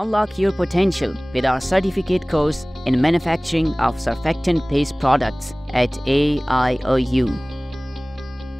Unlock your potential with our certificate course in manufacturing of surfactant-based products at AIOU.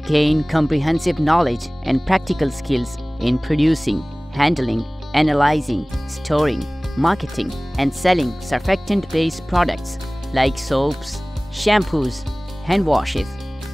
Gain comprehensive knowledge and practical skills in producing, handling, analyzing, storing, marketing, and selling surfactant-based products like soaps, shampoos, hand washes,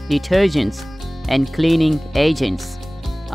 detergents, and cleaning agents.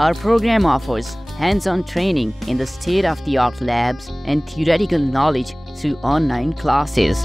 Our program offers hands-on training in the state-of-the-art labs and theoretical knowledge through online classes.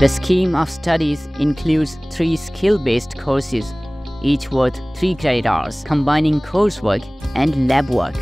The scheme of studies includes three skill-based courses, each worth 3 credit hours, combining coursework and lab work.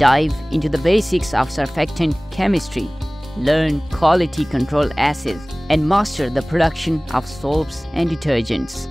Dive into the basics of surfactant chemistry, learn quality control assays, and master the production of soaps and detergents.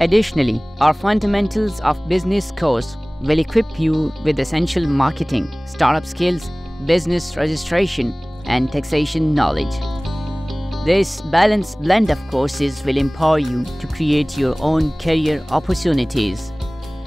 Additionally, our Fundamentals of Business course will equip you with essential marketing, startup skills, business registration, and taxation knowledge. This balanced blend of courses will empower you to create your own career opportunities,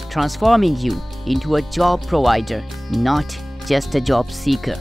transforming you into a job provider, not just a job seeker.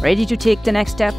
Ready to take the next step?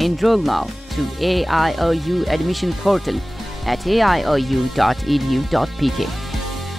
Enroll now through AIOU admission portal at aiou.edu.pk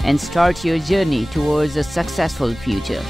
and start your journey towards a successful future.